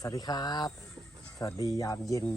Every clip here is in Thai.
สวัสดีครับ สวัสดียามเย็น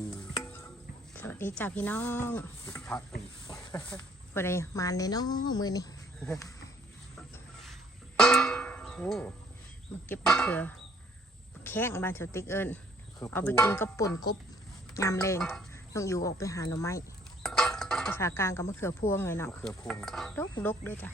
สวัสดีจ้าพี่น้องพักอีกวันนี้มาในน้องมือนี่โอ้มาเก็บมะเขือแข้งบ้านเฉาติ๊กเอิญคือเอาไปกินกับป่นกบยำแรงต้องอยู่ออกไปหาหน่อไม้ภาษากลางกับมะเขือพวงเลยเนาะมะเขือพวงดกดกๆด้วยจ้ะ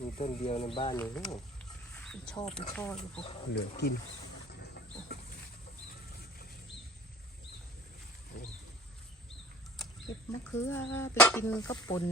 มีต้นเดียวในบ้านนี่โอ้ชอบเป็นชอบอยู่พวกเหลือกิน เก็บมะเขือไปกินกับป่น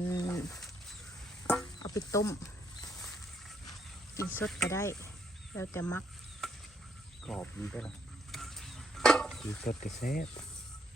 เอาไปต้ม กินสดก็ได้ แล้วแต่มักกรอบดีด้วยนะมีสดแต่แซ่บ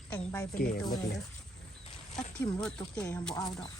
แต่งใบเป็นเก๋ในตัวหมดเลยเลยเด้อตัดถิ่มรถตัวเก๋บ่เอาดอก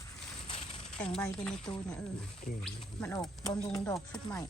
แต่งใบเป็นในตัวเนี่ยเออเก่งมันออกบำรุงดอกชุดใหม่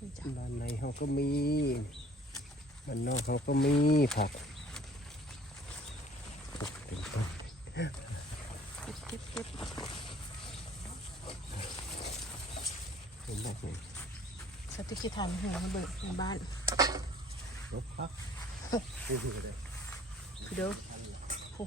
นี่จ้ะ บ้านในเขาก็มีบ้านนอกเขาก็มีผักเต็มต้นเก็บเก็บเห็นแบบไหนสติกิทานหัวระเบิดในบ้านรถพักนี่คืออะไรคือเด้อโอ้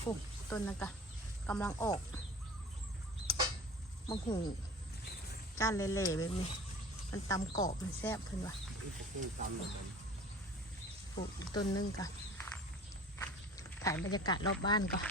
โหต้นนะกะกำลังออกมังหูก้านเละๆแบบนี้ มันตำกรอบมันแซ่บเพิ่นว่ะปลูกอีกต้นนึงก่อนถ่ายบรรยากาศรอบบ้านก่อน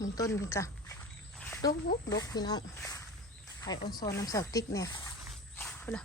มึงต้นนี่ก่ะดกดกดกพี่น้องถ่ายออนโซนน้ำเสาติ๊กเนี่ยพูดละ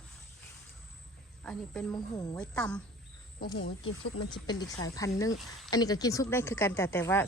อันนี้เป็นมังหงไว้ตำมังหงไว้กินซุปมันจะเป็นอีกสายพันธุ์นึง อันนี้ก็กินซุปได้คือกันแต่แต่ว่า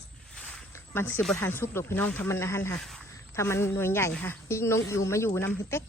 มันสิบทานซุปดอกพี่น้องทำมันอาหารค่ะ ทำมันหน่วยใหญ่ค่ะยิ่งน้องอิวมาอยู่นำคือเต็ก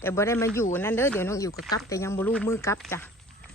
แต่บ่ได้มาอยู่นั่นเด้อเดี๋ยวน้องอยู่กับกลับ แต่ยังบ่รู้มือกลับจ้ะ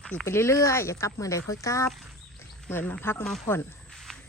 อยู่ไปเรื่อยๆอย่ากลับมือใดค่อยกลับ เหมือนมาพักมาผ่อน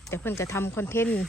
แต่เพิ่อนจะทำคอนเทนต์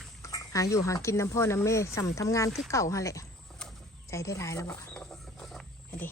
หาอยู่หากินน้ำพ่อน้ำแม่สัมทำงานคือเก่าฮะแหละ ใจได้หลายแล้วบ่เห็นดิ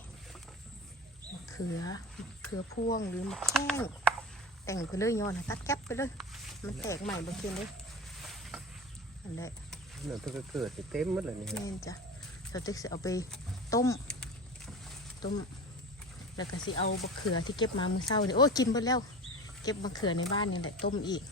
มะเขือมะเขือพวงหรือมะแข้งแต่งไปเลยย้อนตัดแก๊บไปเลย มันแตกใหม่บางทีเลยอันนี้ เหมือนเพิ่งเกิดเต็มหมดเลยเนี่ยแม่นจ้ะเราจะสิเอาไปต้ม ต้ม แล้วก็สิเอามะเขือที่เก็บมามื้อเช้าเนี่ยโอ้ยกินไปแล้ว เก็บมะเขือในบ้านนี่แหละต้มอีก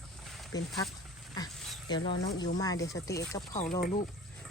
เป็นพัก อะ เดี๋ยวรอน้องอิวมา เดี๋ยวสติกับเขาวรอลูก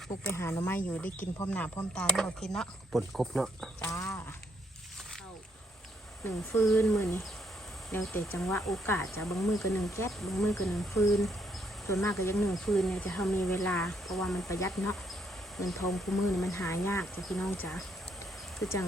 ลูกไปหาหน่อไม้อยู่ได้กินพร้อมหน้าพร้อมตาเนาะพี่เนาะปนกบเนาะ จ้าเข้าหนึ่งฟืนมือนี้แล้วแต่จังหวะโอกาสจะบางมือก็หนึ่งแก๊สบางมือก็หนึ่งฟืน ส่วนมากก็ยังหนึ่งฟืนเนี่ยจะทำมีเวลา เพราะว่ามันประหยัดเนาะเงินทองคู่มือมันหายากจ้ะพี่น้องจ๋าคือจัง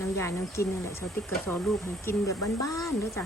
น้ำยาน้ำกินนี่แหละชาวติ๊กกระสอลูกให้กินแบบบ้านๆด้วยจ้ะ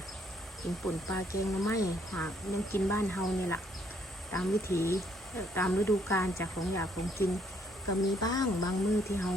กินป่นปลาแกงหน้ำไม้หากน้ำกินบ้านเฮาเนี่แหละตามวิถีตามฤดูกาลจากของอยากของกิน ก็มีบ้างบางมือที่เฮา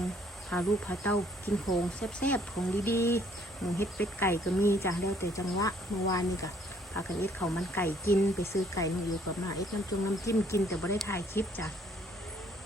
พาลูกพาเต้ากินของแซ่บๆของดีๆหมูเฮ็ดเป็ดไก่ก็มีจ้ะแล้วแต่จังหวะเมื่อวานนี่ก็ พากันเอ็ดเขามันไก่กินไปซื้อไก่มาอยู่กับมาเอ็ดน้ำจงน้ำจิ้มกินแต่บ่ได้ถ่ายคลิปจ้ะ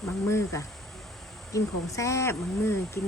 บางมือก็กินของแซ่บบางมือกิน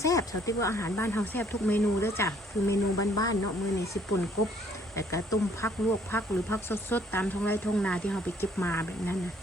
แซ่บชาวติ๊กว่าอาหารบ้านเฮาแซ่บทุกเมนูเด้อจ้ะคือเมนูบ้านๆเนาะมื้อนี้สิป่นกบแต่ก็ต้มพักลวกพักหรือพักสดๆตามท้องไร่ท้องนาที่เฮาไปเก็บมาแบบนั้นนะ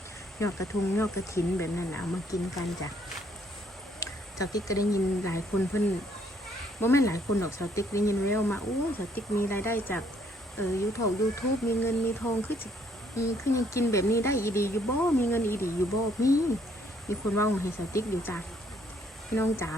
ยอดกระทุงยอดกระถินแบบนั้นนะเอามากินกันจ้ะสาวติ๊กก็ได้ยินหลายคนเพิ่นว่าแม่นหลายคนดอกสาวติ๊กได้ยินแววมาโอ้สาวติ๊กมีรายได้จาก เออยูทูบยูทูบมีเงินมีทองคือจมีคือยังกินแบบนี้ได้อีดีอยู่บ่มีเงินอีดีอยู่บ่มีมีคนว่ามาให้สติ๊กอยู่จ้ะพี่น้องจ๋า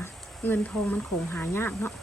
เงินทองมันคงหายากเนาะ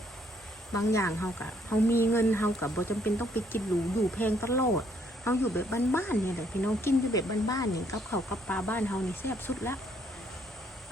บางอย่างเฮากะเฮามีเงินเฮากับบ่จำเป็นต้องไปกินหรูอยู่แพงตลอดเฮาอยู่แบบบ้านๆเนี่ยแหละพี่น้องกินอยู่แบบบ้านๆเนี่ยกับข้าวกับปลาบ้านเฮานี่แซ่บสุดละ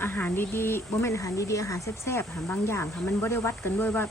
อาหารดีๆบ่แม่นอาหารดีๆอาหารแซ่บๆอาหารบางอย่างค่ะมันบ่ได้วัดกันด้วยว่า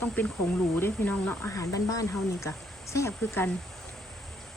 ต้องเป็นของหรูด้วยพี่น้องเนาะอาหารบ้านๆเฮานี่ก็ แซ่บคือกัน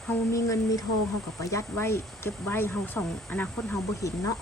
เฮามีเงินมีทองเฮาก็ประหยัดไว้ เก็บไว้เฮาส่องอนาคตเฮาบ่เห็นเนาะ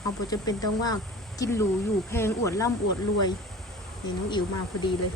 เฮาบ่จำเป็นต้องว่ากินหรูอยู่แพงอวดร่ำอวดรวยนี่น้องอิ๋วมาพอดีเลย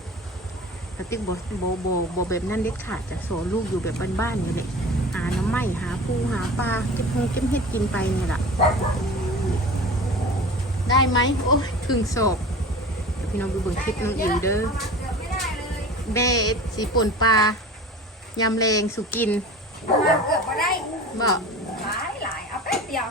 กระติกบ่บ่บ่บ่แบบนั้นเด็ดขาดจะสอนลูกอยู่แบบบ้านๆนี่แหละหาน้ำไม้หาปูหาปลาเก็บพงเก็บเห็ดกินไปเนี่ยแหละได้ไหมโอ้ยถึงศพเดี๋ยวพี่น้องดูเบิ่งคลิปน้องอิ๋วเด้อแม่สีป่นปลา ยำแรงสุกินมาเกือบมาได้แบอกหลายหลายเอาแป๊บเดียว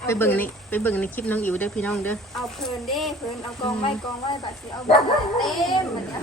อาไปเบิ่งในไปเบิ่งในคลิปน้องอิ๋วเด้อพี่น้องเด้อเอาเพลินเด้เพลินเอากองไว้กองไว้บัดสิเอาเบิ่งเต็มเหมือนกัน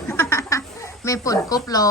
แม่ป่นกบรอ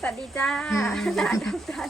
สวัสดีจ้าหลานทำกัน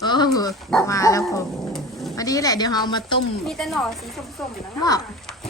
โอ้โหมาแล้วผมพอดีแหละเดี๋ยวเราเอามาต้มมีแต่หน่อสีส้มๆนะบอก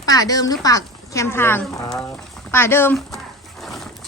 ป่าเดิมหรือป่าแคมทางครับป่าเดิม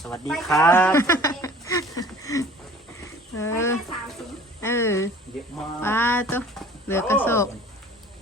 สวัสดีครับ เอไปอแค่สามสีเออเยอะมากป้าตัวเหลือกระสอบ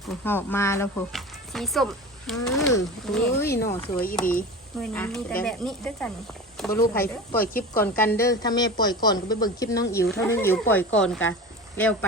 โอ้หอบมาแล้วผมสีส้มเอออุ้ยหน่อสวยอีดีมือนี้มีแต่แบบนี้ด้วยจ้ะนี่บรูไผปล่อยคลิปก่อนกันเด้อถ้าแม่ปล่อยก่อนก็ไปเบิ่งคลิปน้องอิ๋วถ้าน้องอิ๋วปล่อยก่อนกันแล้วไป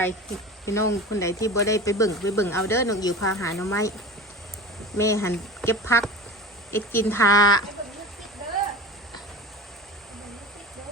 พี่น้องคนไหนที่บ่ได้ไปเบิ่งไปเบิ่งเอาเด้อน้องอิ๋วพาหาหน่อไม้แม่หันเก็บพักเอ็ดกินทา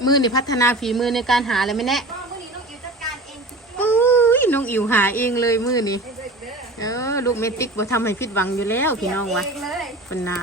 มือนี่พัฒนาฝีมือในการหาอะไรไหม่แน่ก็มือนี้น้องอิวจัดการเองทุกอุ้ยน้องอิ๋วหาเองเลยมือนี่เด็กเด้อเออลูกเมติกบ่ทำให้ผิดหวังอยู่แล้วพี่น้องวะเสียบเองเลยเป็นนา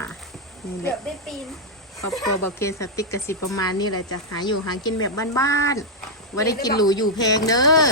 นี่แหเกือละบได้ปีนครอบครัวบอกเคนสติกกสิประมาณนี้แหละจะหาอยู่หากินแบบบ้านๆว่าได้กินหรูอยู่แพงเด้อ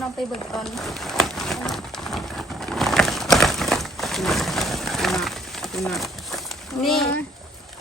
น้องไปเบิ่งตอนนี่นี่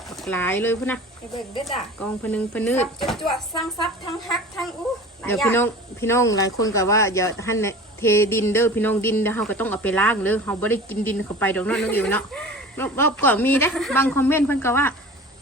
บักหลายเลยพุ่นนะ ไปเบิ่งเด้อจ้ะกองพนึงพนืดซับจวดๆสร้างซับทั้งฮักทั้งอู้หลาเดี๋ยวย่าพี่น้องพี่น้องหลายคนก็ว่าอย่าท่านเนี่ยเทดินเด้อพี่น้องดินเดี๋ยวเราก็ต้องเอาไปล้างเด้อเราไม่ได้กินดินเข้าไปดอกเนาะน้องอิ๋วเนาะรอบก่อนมีเด้บางคอมเมนต์เพิ่นก็ว่า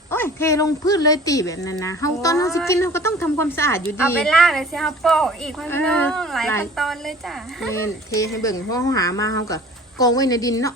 โอ้ยเทลงพืชเลยตีแบบนั้นนะเฮาตอนเฮาสิกินเฮาก็ต้องทำความสะอาดอยู่ดี เอาไปล่างเลยสิเอาโปะอีกพี่น้องเออหลายหลายขั้นตอนเลยจ้ะนี่เทให้เบิ่งเพราะเขาหามาเขาก็กองไว้ในดินเนาะ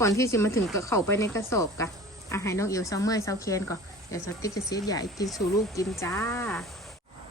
ก่อนที่จะมาถึงก็เข้าไปในกระสอบกันอาหารน้องเอวเซาเมอร์เซาเคนก่อน เดี๋ยวสติ๊กจะเสียใหญ่กินสู่ลูกกินจ้า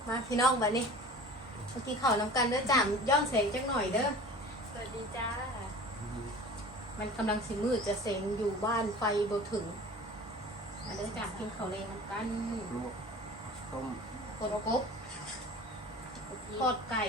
มาพี่น้องบัดนี้เมื่อกี้ข้าวน้ำกันเด้อจ้ามย่องแสงจักหน่อยเด้อสวัสดีจ้า มันกำลังสิมืดจะเสงอยู่บ้านไฟบ่ถึงมาเด้อจ้ากินข้าวแรงน้ำกันลวกต้มกดกบทอดไก่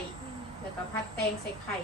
แล้วก็พัดแตงใส่ไข่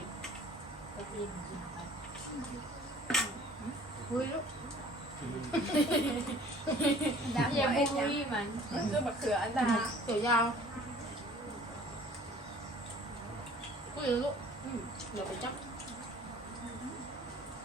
กระเทียมอุ้ยลูกดำอย่าเอ็ดบุจ้ะยมันมันคือมะเขืออันดาเดี๋ยวยาวอุ้ยลูก อืมเดี๋ยวไปจับ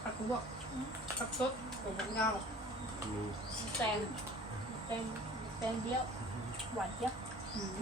ผักลวกผักสดเดี๋ยวผมยาวมีแตงแตงแตงเบี้ยวหวานเจี๊ยบ อืม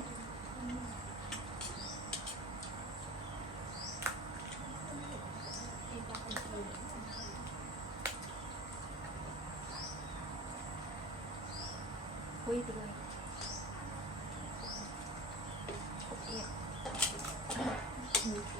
คุยไปเลย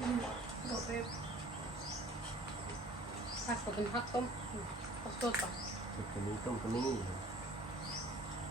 ผักก็เป็นผักต้มอืมผักสดป่ะสุดกระนี้ต้มกระนี้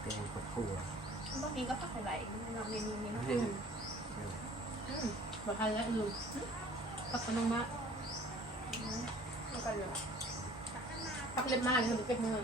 แกงกับขั่วบางทีก็ผักไหลน้องเมนูนี้เนาะเฮ้ยอืมบ่ทันแล้วลืมผักกระนองมะแล้วก็เหลือผักเล็บมากเลยค่ะเก็บมือจ้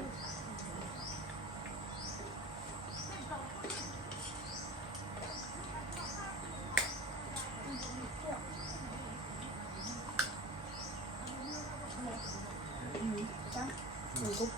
ปุ๊บ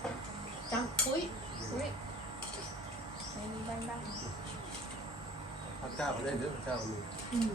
จังอุ้ยอุ้ยเมนูบ้างพระเจ้าได้เด้อพระเจ้ามีอืม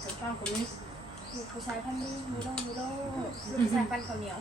เดี๋ยวข้าวกับนี้มีผู้ชายพันนี้มีโลมีโลผู้ชายพันข้าวเหนียว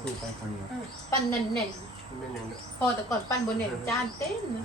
คู่ไปคนเดียวปั้นแน่นไม่แน่นๆพอแต่ก่อนปั้นบนเน่นจานเต็มนะ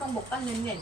ต้องบอกปั้นแน่น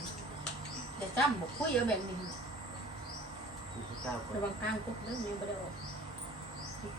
ๆเดี๋ยวจ้ำบอกคุยเยอะแบบนี้พระเจ้าก็ระวังกลางกุ๊บเรื่องนี้ไม่ได้ออก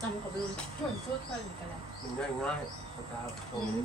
จำเขาไปเลยส่วนชุดเพิ่นกันแหละมันง่ายง่ายพระเจ้าตรงนี้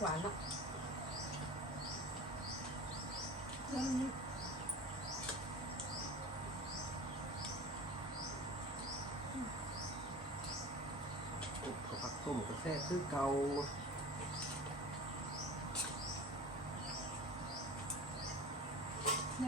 หวานเนาะกับผักต้มกับแซ่บคือเก่า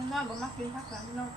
นองน้อยบ่มักกินผักหวานน้อง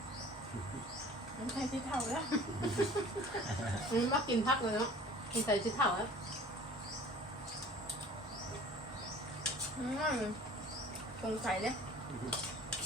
มันใช่ที่เท่าแล้วมมากินพักเลยเนาะกินใส่ชิ้นเท่าแล้วอืมสงสัยเลย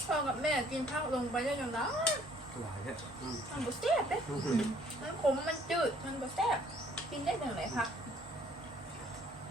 พ่อกับแม่กินผักลงไปได้ยังไงหลายเนี่ยอืมมันบ่แซ่บเด้มันขมมันจืดมันบ่แซ่บกินได้จังไหนผัก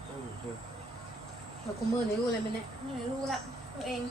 อืมเออแล้วกูมือนี่รู้อะไรไหมเนี่ยไม่รู้ละตัวเอง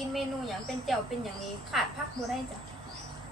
กินกินเมนูอย่างเป็นแจ่วเป็นอย่างนี้ ขาดพักบ่ได้จ้ะ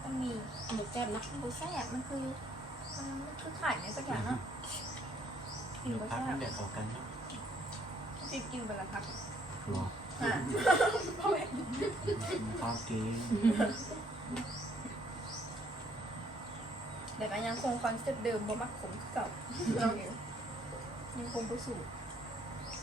ต้องมีหมูแซ่บนะบ่แซ่บมันคือมันมันคือขาดในสักอย่างเนาะกินเดี๋ยวบ่พักแซ่นั่บนแหละเข้ากันเนาะสิกินไปละพักรออะข้าวเก่งแต่ก็ยังคงคอนเซ็ปต์เดิมบ่มักขมคือเก่าเราอยู่ยังคงไปสู่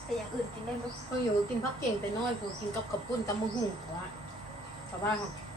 แต่อย่างอื่นกินได้บ่เพิ่งอยู่กินพักเก่งแต่น้อยกูกินกับกับปุ้นตำมะหุ่งแต่ว่าแต่ว่า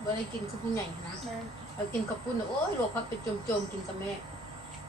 บ่ได้กินคือผู้ใหญ่นะแม่นเรากินกับปุ้นน่ะโอ้ยลวกพักไปจมๆกินกับแม่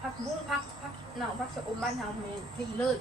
พักบุ้งพักพักเหน่าพักสะอมบ้านเฮาแม่นพี่เลิศ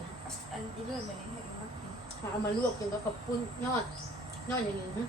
อันนี้เรื่องแบบนี้เห็นมั้ยเอามาลวกกินกับกับปุ้นยอดยอดอย่างนี้ฮะ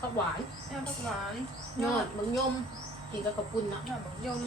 ข้าวหวานยอดผักหวานยอดมังยมกินกับกับปุ้นนะยอดบักยม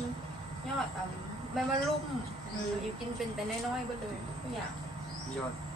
ยอดอ่ำใบมะลุ่มอืมอยู่กินเป็นแต่น้อยๆเบ่เลยทุกอย่างยอดเออ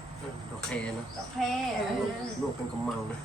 ดอกแคเนาะดอกแพร่เออลูกเป็นกำมังนะ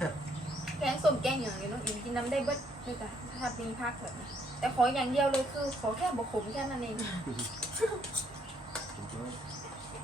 แกงส้มแกงอย่างนี้น้องอินกินน้ำได้เบิดเลยจ้ะถ้าเป็นพักแบบนี้แต่ขออย่างเดียวเลยคือ ขอแค่บกขมแค่นั้นเองผมก็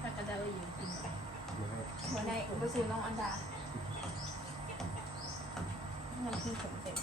ถ้ากระดาษอยู่กินไม่ให้หัวในอุปสูน้องอันดาน้ำกินขมเต็ม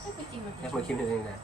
ไม่ไปกินมันแค่มาคิดเองนะ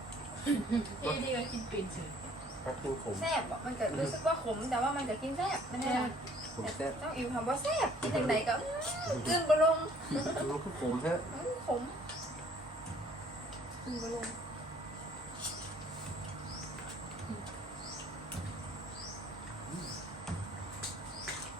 ที่ดีก็กินเป็นสิพั กขึ้นขมแซ่บอะมันก็รู้สึกว่าขมแต่ว่ามันก็กินแซ่บมันแซ่บผมแซ่บต้องอิวคำว่าแซ่บกินอย่างไหนก็อื้อกินบะลงมันคือขมฮะอื้อขมกินบะลง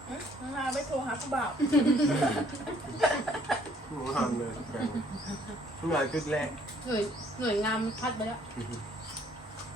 อื้อมาไปโทรหาผู้บ่าวหมูหันเลยแกงหน่อยจุดแรกหน่วยหน่วยงามพัดไปแล้ว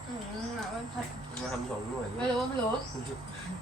อืมอะมันผัดมาทำสองหน่วยไม่รู้ไม่รู้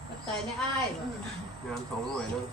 ปัจจัยในอ้ายอืมงานสองหน่วยเนาะ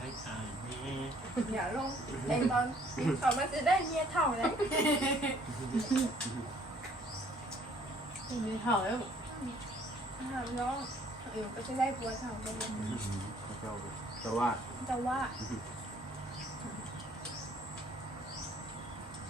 ให้ตายแม่อย่าลงไอตอนกินเขามันจะได้เมียเท่าเลยมีเท่าแล้วถามน้องเออก็จะได้ผัวเท่าไปเลยพระเจ้าแต่ว่าแต่ว่า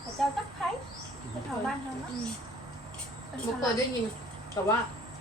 พระเจ้าตักไผ่จะเท่าบ้านเขาเนาะ บุกเคยได้ยินแต่ว่า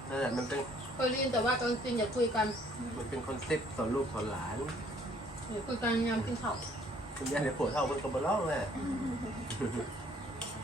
นั่นแหละมันเป็นเคยได้ยินแต่ว่าตอนกินอย่าคุยกันมันเป็นคอนเซ็ปต์สอนลูกสอนหลานอย่าคุยกันยามกินข้าวคุณยายในโผล่เท่ามันก็บล้องแหละ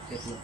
เซ็ตเนี่ย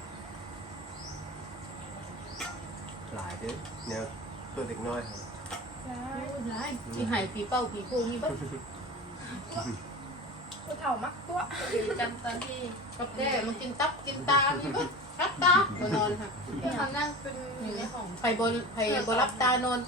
หลายเด้อเนี่ยตัวเด็กน้อยครับได้ที่หายผีเป้าผีโพงนี่บ้างผู้เท่ามักตัวจำตอนที่กับแก่มากินตับกินตานี่บ้างรับ ตามานอนค่ะที่เขานั่งเป็นอยู่ในห้องไปบนไปบนรับตานอน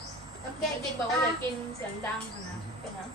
กับแก่แกกิกินนบอกตาว่าอย่ากินเสียงดังนะเป็นยัง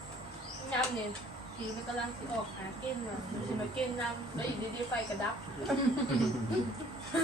ย้ำเนี่ยผีมันกำลังสิออกหากินอะมันจะมากินน้ำแล้วอยู่ดีๆไฟกระดับ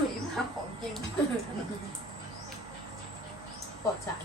ผีมาของจริงปลอดสาร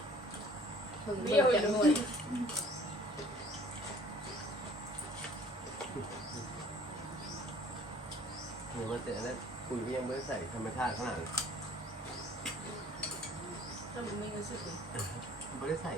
มึงเบี้ยวอย่างหน่วยเมื่อวันเสร็จแล้ว ปุ๋ยก็ยังไม่ได้ใส่ธรรมชาติข้างหลังแล้วมันไม่รู้สึกเลยไม่ได้ใส่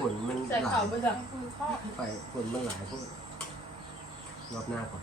ฝนมันใส่หลาเข่ายไปจ้ะคือข้อไปฝนมันหลายพวกรอบหน้าก่อน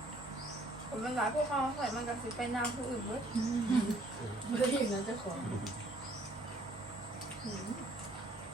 ผมเป็นหลายพวกเขาใส่มันกับสิไปนามผู้อื่นเว้ยไม่ได้ยินนั้นเจ้าของ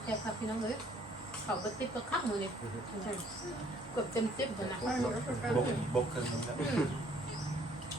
แค่ครับพี่น้องเลยเขาไปติดประคักมือเลยเกือบเต็มติ๊บเลยนะ บกบกเครื่องนึงแล้ว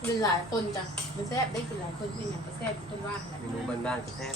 เป็นหลายคนจ้ะมันแซ่บได้คือหลายคนเป็นอย่างไปแซ่บคนว่าแหละเมนูบ้านๆก็แซ่บ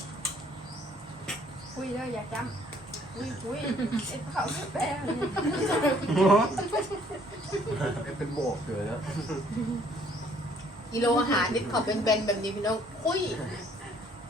คุยเลยอยากจำอุ้ยอุ้ยไอ้เขาแปลเป็นโบกเสือเนอะกิโลอาหารนิดเขาเป็นแบนแบบนี้พี่น้องคุย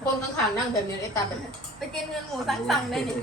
คนข้างๆนั่งแบบนี้ไอ้ตาแบบไปกินเงินหมูสั่งสั่งได้นี่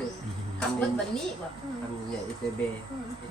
ทำมันแบบนี้แบบทำใหญ่เซเบ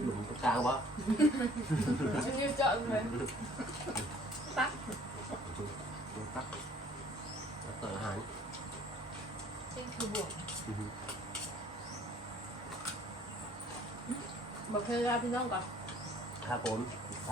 หลุมตรงกลางวะฉันยืดเจาะเลย ตักตักต่ออาหารนี่คือบวกบอกเธอลาพี่น้องก่อนครับผม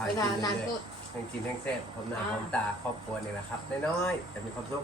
เวลานานเลก็ยทั้งกินทั้งแซ่บพร้อมหน้าพร้อมตาครอบครัวนี่แหละครับน้อยๆแต่มีความสุข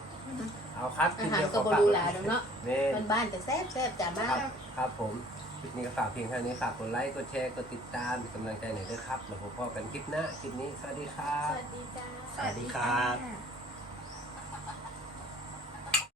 เอาครับอาหารก็บรูหลายแลเนาะนี่บ้านๆแต่แซ่บแซ่บจ้ะบ้าคนรับครับผม คลิปนี้ก็ฝากเพียงเท่านี้ฝากกดไลค์ กดแชร์ กดติดตามเป็นกำลังใจหน่อยด้วยครับแล้วพบกันคลิปหน้า คลิปนี้ สวัสดีครัสบ วัสดีจ้า สวัสดีค่ะ